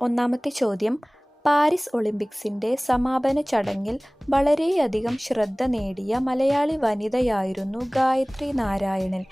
ഒന്നാമത്തെ ചോദ്യം പാരീസ് ഒളിമ്പിക്സിന്റെ സമാപന ചടങ്ങിൽ വളരെയധികം ശ്രദ്ധ നേടിയ മലയാളി വനിതയായിരുന്നു ഗായത്രി നാരായണൻ.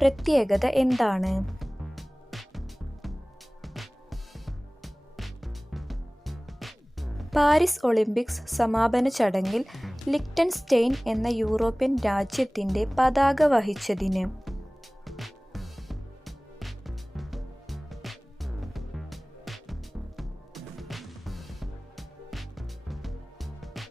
പ്രത്യേകത എന്താണ്? പാരീസ് ഒളിമ്പിക്സ് സമാപന ചടങ്ങിൽ ലിക്റ്റൻസ്റ്റെയ്ൻ എന്ന യൂറോപ്യൻ രാജ്യത്തിന്റെ പതാക വഹിച്ചതിന്.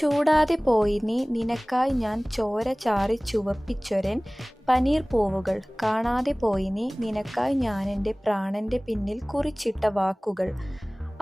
ചൂടാതെ പോയി നീ നിനക്കായി ഞാൻ ചോര ചാറി ചുവപ്പിച്ചൊരൻ പനീർ പൂവുകൾ കാണാതെ പോയി നീ നിനക്കായി ഞാനെന്റെ പ്രാണന്റെ പിന്നിൽ കുറിച്ചിട്ട വാക്കുകൾ.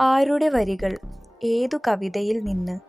ആരുടെ വരികൾ? ഏതു കവിതയിൽ നിന്ന്?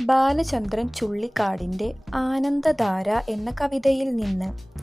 ബാലചന്ദ്രൻ ചുള്ളിക്കാടിന്റെ ആനന്ദധാര എന്ന കവിതയിൽ നിന്ന്.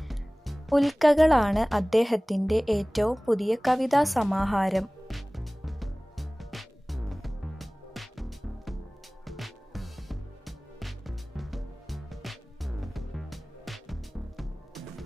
ഉൽക്കകളാണ് അദ്ദേഹത്തിന്റെ ഏറ്റവും പുതിയ കവിതാ സമാഹാരം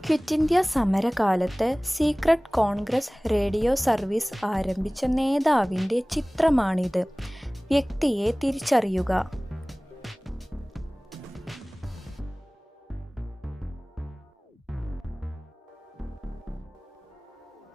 ക്വിറ്റ് ഇന്ത്യ സമരകാലത്ത് സീക്രട്ട് കോൺഗ്രസ് റേഡിയോ സർവീസ് ആരംഭിച്ച നേതാവിന്റെ ചിത്രമാണിത്. വ്യക്തിയെ തിരിച്ചറിയുക.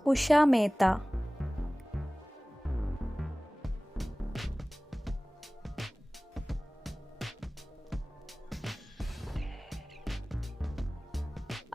ഉഷ മേത്ത.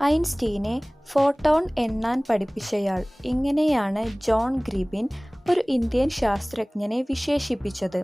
ഐൻസ്റ്റീനെ ഫോട്ടോൺ എണ്ണാൻ പഠിപ്പിച്ചയാൾ. ഇങ്ങനെയാണ് ജോൺ ഗ്രീബിൻ ഒരു ഇന്ത്യൻ ശാസ്ത്രജ്ഞനെ വിശേഷിപ്പിച്ചത്.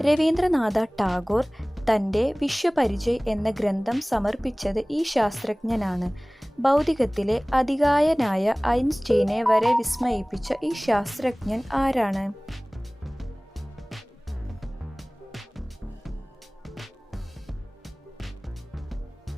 രവീന്ദ്രനാഥ ടാഗോർ തന്റെ വിശ്വപരിചയ് എന്ന ഗ്രന്ഥം സമർപ്പിച്ചത് ഈ ശാസ്ത്രജ്ഞനാണ്. ഭൗതികത്തിലെ അതികായനായ ഐൻസ്റ്റീനെ വരെ വിസ്മയിപ്പിച്ച ഈ ശാസ്ത്രജ്ഞൻ ആരാണ്?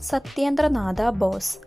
സത്യേന്ദ്രനാഥ ബോസ്.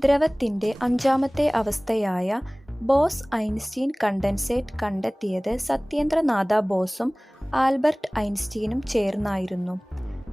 ദ്രവത്തിന്റെ അഞ്ചാമത്തെ അവസ്ഥയായ ബോസ്-ഐൻസ്റ്റീൻ കണ്ടൻസേറ്റ് കണ്ടെത്തിയത് സത്യേന്ദ്രനാഥ ബോസും ആൽബർട്ട് ഐൻസ്റ്റീനും ചേർന്നായിരുന്നു.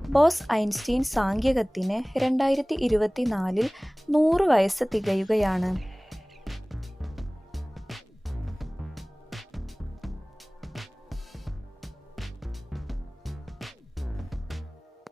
ബോസ്-ഐൻസ്റ്റീൻ സാങ്കേതികത്തിന് രണ്ടായിരത്തി ഇരുപത്തിനാലിൽ നൂറ് വയസ്സ് തികയുകയാണ്.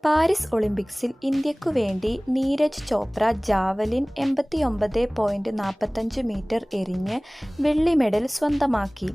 പാരീസ് ഒളിമ്പിക്സിൽ ഇന്ത്യക്കു വേണ്ടി നീരജ് ചോപ്ര ജാവലിൻ എൺപത്തിയൊമ്പതേ പോയിന്റ് നാൽപ്പത്തഞ്ച് മീറ്റർ എറിഞ്ഞ് വെള്ളി മെഡൽ സ്വന്തമാക്കി.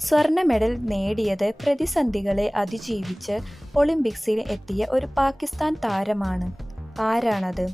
സ്വർണ മെഡൽ നേടിയത് പ്രതിസന്ധികളെ അതിജീവിച്ച് ഒളിമ്പിക്സിൽ എത്തിയ ഒരു പാകിസ്ഥാൻ താരമാണ്. ആരാണത്?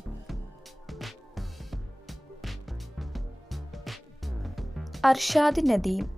അർഷാദ് നദീം.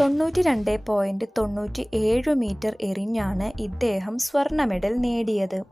തൊണ്ണൂറ്റിരണ്ടേ പോയിന്റ് തൊണ്ണൂറ്റിഏഴു മീറ്റർ എറിഞ്ഞാണ് ഇദ്ദേഹം സ്വർണ മെഡൽ നേടിയത്.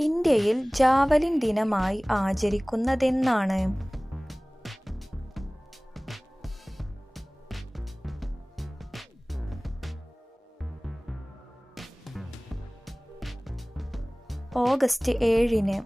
ഇന്ത്യയിൽ ജാവലിൻ ദിനമായി ആചരിക്കുന്നതെന്നാണ്? ഓഗസ്റ്റ് ഏഴിന്.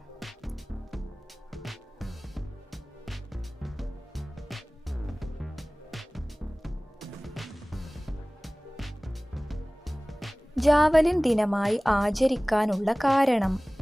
ജാവലിൻ ദിനമായി ആചരിക്കാനുള്ള കാരണം?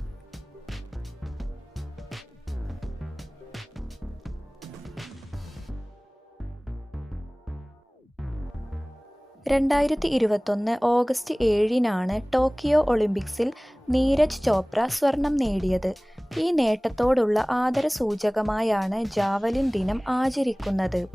രണ്ടായിരത്തി ഇരുപത്തൊന്ന് ഓഗസ്റ്റ് ഏഴിനാണ് ടോക്കിയോ ഒളിമ്പിക്സിൽ നീരജ് ചോപ്ര സ്വർണം നേടിയത്. ഈ നേട്ടത്തോടുള്ള ആദര ആദരസൂചകമായാണ് ജാവലിൻ ദിനം ആചരിക്കുന്നത്.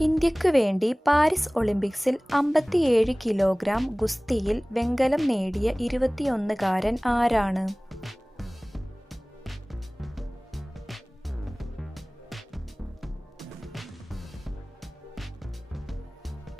ഇന്ത്യയ്ക്ക് വേണ്ടി പാരീസ് ഒളിമ്പിക്സിൽ അമ്പത്തിയേഴ് കിലോഗ്രാം ഗുസ്തിയിൽ വെങ്കലം നേടിയ ഇരുപത്തിയൊന്നുകാരൻ ആരാണ്?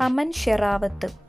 Aman Sehrawat.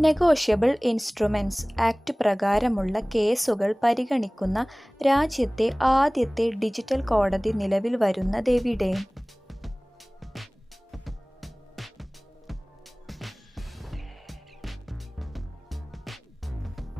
Negotiable instruments act പ്രകാരമുള്ള കേസുകൾ പരിഗണിക്കുന്ന രാജ്യത്തെ ആദ്യത്തെ ഡിജിറ്റൽ കോടതി നിലവിൽ വരുന്നതെവിടെ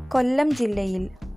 കൊല്ലം ജില്ലയിൽ.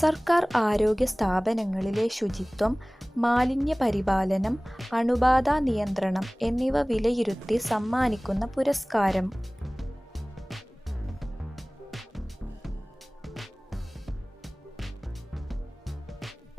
സർക്കാർ ആരോഗ്യ സ്ഥാപനങ്ങളിലെ ശുചിത്വം മാലിന്യ പരിപാലനം അണുബാധ നിയന്ത്രണം എന്നിവ വിലയിരുത്തി സമ്മാനിക്കുന്ന പുരസ്കാരം.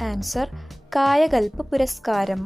ആൻസർ കായകൽപ്പ് പുരസ്കാരം.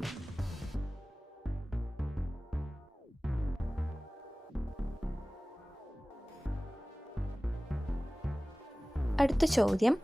അടുത്ത ചോദ്യം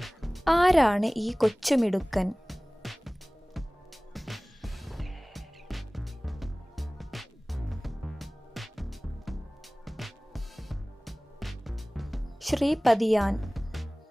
ആരാണ് ഈ കൊച്ചുമിടുക്കൻ? ശ്രീപതിയാൻ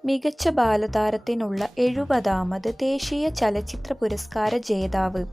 മികച്ച ബാലതാരത്തിനുള്ള എഴുപതാമത് ദേശീയ ചലച്ചിത്ര പുരസ്കാര ജേതാവ്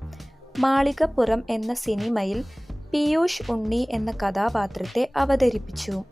മാളികപ്പുറം എന്ന സിനിമയിൽ പീയൂഷ് ഉണ്ണി എന്ന കഥാപാത്രത്തെ അവതരിപ്പിച്ചു.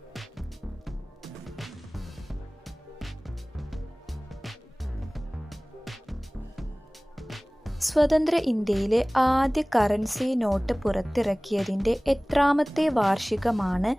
സ്വതന്ത്ര ഇന്ത്യയിലെ ആദ്യ കറൻസി നോട്ട് പുറത്തിറക്കിയതിന്റെ എത്രാമത്തെ വാർഷികമാണ്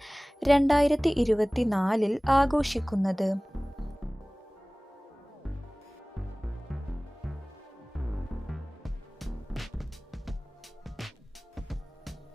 രണ്ടായിരത്തി ഇരുപത്തിനാലിൽ ആഘോഷിക്കുന്നത്.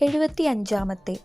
എഴുപത്തി അഞ്ചാമത്തെ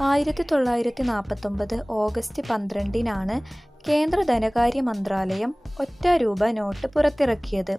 ആയിരത്തി തൊള്ളായിരത്തി നാൽപ്പത്തൊമ്പത് ഓഗസ്റ്റ് പന്ത്രണ്ടിനാണ് കേന്ദ്ര ധനകാര്യ മന്ത്രാലയം ഒറ്റ രൂപ നോട്ട് പുറത്തിറക്കിയത്.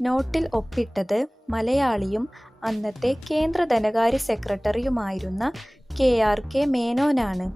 നോട്ടിൽ ഒപ്പിട്ടത് മലയാളിയും അന്നത്തെ കേന്ദ്ര ധനകാര്യ സെക്രട്ടറിയുമായിരുന്ന കെ ആർ കെ മേനോനാണ്.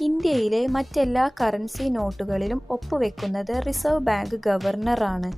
ഇന്ത്യയിലെ മറ്റെല്ലാ കറൻസി നോട്ടുകളിലും ഒപ്പുവെക്കുന്നത് റിസർവ് ബാങ്ക് ഗവർണറാണ്.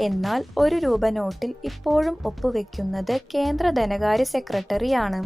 എന്നാൽ ഒരു രൂപ നോട്ടിൽ ഇപ്പോഴും ഒപ്പുവെക്കുന്നത് കേന്ദ്ര ധനകാര്യ സെക്രട്ടറിയാണ്.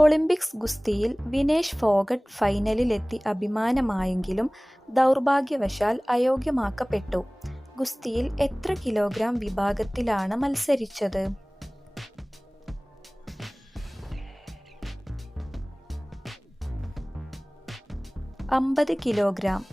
ഒളിമ്പിക്സ് ഗുസ്തിയിൽ വിനേഷ് ഫോഗട്ട് ഫൈനലിലെത്തി അഭിമാനമായെങ്കിലും ദൗർഭാഗ്യവശാൽ അയോഗ്യമാക്കപ്പെട്ടു. ഗുസ്തിയിൽ എത്ര കിലോഗ്രാം വിഭാഗത്തിലാണ് മത്സരിച്ചത്? അമ്പത് കിലോഗ്രാം.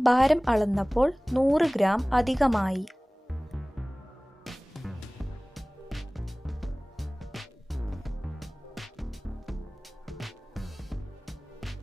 ഭാരം അളന്നപ്പോൾ നൂറ് ഗ്രാം അധികമായി.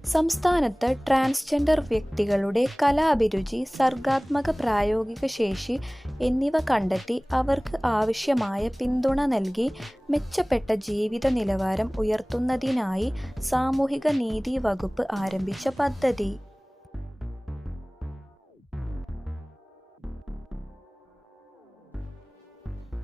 സംസ്ഥാനത്ത് ട്രാൻസ്ജെൻഡർ വ്യക്തികളുടെ കലാഭിരുചി സർഗാത്മക പ്രായോഗിക ശേഷി എന്നിവ കണ്ടെത്തി അവർക്ക് ആവശ്യമായ പിന്തുണ നൽകി മെച്ചപ്പെട്ട ജീവിത നിലവാരം ഉയർത്തുന്നതിനായി സാമൂഹിക നീതി വകുപ്പ് ആരംഭിച്ച പദ്ധതി.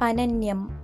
അനന്യം